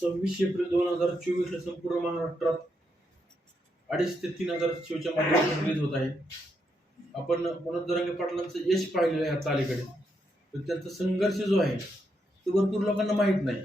सव्वीस एप्रिल दोन हजार चोवीसला संपूर्ण महाराष्ट्रात अडीच ते तीन हजार शोच्या माध्यमातून रिलीज होत आहे. आपण मनोज दरांगे पाटलांचं यश पाहिलेलं आहे आता अलीकडे. तर त्यांचा संघर्ष जो आहे तो भरपूर लोकांना माहीत नाही.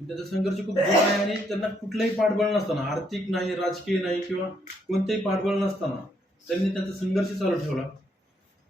त्यांचा संघर्ष खूप जोर आहे आणि त्यांना कुठलंही पाठबळ नसताना आर्थिक नाही राजकीय नाही किंवा कोणतंही पाठबळ नसताना त्यांनी त्यांचा संघर्ष चालू ठेवला.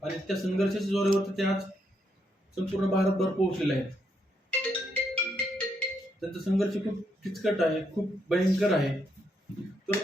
आणि त्या संघर्षाच्या जोरावरती ते आज संपूर्ण भारतभर पोहोचलेले आहेत. त्यांचा संघर्ष खूप किचकट आहे खूप भयंकर आहे. तर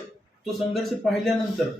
तो संघर्ष पाहिल्यानंतर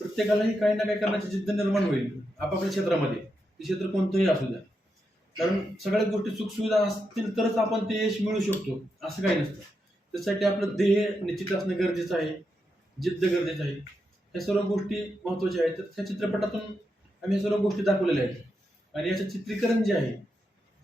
प्रत्येकालाही काही ना काही करण्याची जिद्द निर्माण होईल आपापल्या क्षेत्रामध्ये. ते क्षेत्र कोणतंही असू द्या. कारण सगळ्या गोष्टी सुखसुविधा असतील तरच आपण ते यश मिळू शकतो असं काही नसतं. त्यासाठी आपलं ध्येय निश्चित असणं गरजेचं आहे जिद्द गरजेचं आहे. ह्या सर्व गोष्टी महत्त्वाच्या आहेत. तर त्या चित्रपटातून आम्ही ह्या सर्व गोष्टी दाखवलेल्या आहेत. आणि याचं चित्रीकरण जे आहे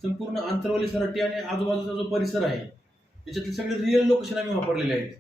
संपूर्ण आंतरवली सराटी आणि आजूबाजूचा जो परिसर आहे याच्यातले सगळे रिअल लोकेशन आम्ही वापरलेले आहेत.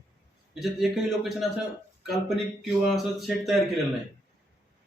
याच्यात एकही लोकेशन असं काल्पनिक किंवा असं सेट तयार केलेलं नाही.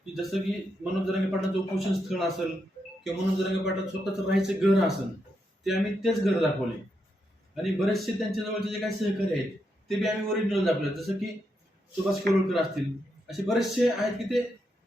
की जसं की मनोज जरांगे पाटलांचं उपोषण स्थळ असेल किंवा मनोज जरांगे स्वतःचं राहायचं घर असेल ते आम्ही तेच घर दाखवले. आणि बरेचसे त्यांच्याजवळचे जे काही सहकारी आहेत ते बी आम्ही ओरिजिनल दाखवले. जसं की सुभाष केरोळकर असतील असे बरेचसे आहेत की ते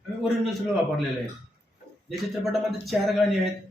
आम्ही ओरिजिनल सगळं वापरलेले आहेत या चित्रपटामध्ये चार गाणी आहेत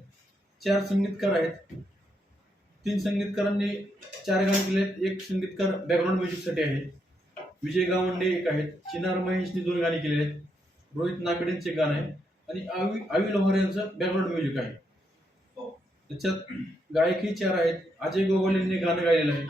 चार संगीतकार आहेत तीन संगीतकारांनी चार गाणी केले आहेत. एक संगीतकार बॅकग्राऊंड म्युझिकसाठी आहे. विजय गावंडे एक आहेत. चिनार महेशनी दोन गाणी केलेली आहेत. रोहित नागडेंचे गाणं आहे. आणि आवी आवी लोहार यांचं बॅकग्राऊंड म्युझिक आहे. त्याच्यात गायकही चार आहेत. अजय गोगोल यांनी गाणं गायलेलं आहे.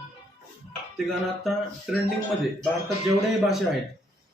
ते गाणं आता ट्रेंडिंगमध्ये भारतात जेवढ्याही भाषा आहेत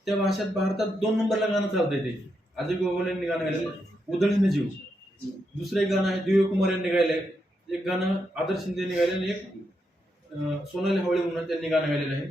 त्या भाषेत भारतात दोन नंबरला गाणं चालतंय ते. अजय गोगोल यांनी गाणं गायलेलं आहे, जीव. दुसरे गाणं आहे. दिव्य कुमार यांनी गायलंय. एक गाणं आदर शिंदे यांनी आणि एक सोनाली हवळे म्हणून त्यांनी गाणं गायलेलं आहे.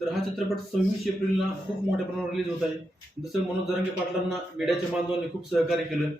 तर हा चित्रपट सव्वीस एप्रिलला खूप मोठ्या प्रमाणावर रिलीज होत आहे. जसं मनोज जरंगे पाटलांना मीडियाच्या बांधवांनी खूप सहकार्य केलं.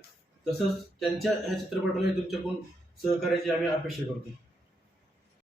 तसंच त्यांच्या ह्या चित्रपटालाही तुमच्याकडून सहकार्याची आम्ही अपेक्षा करतो.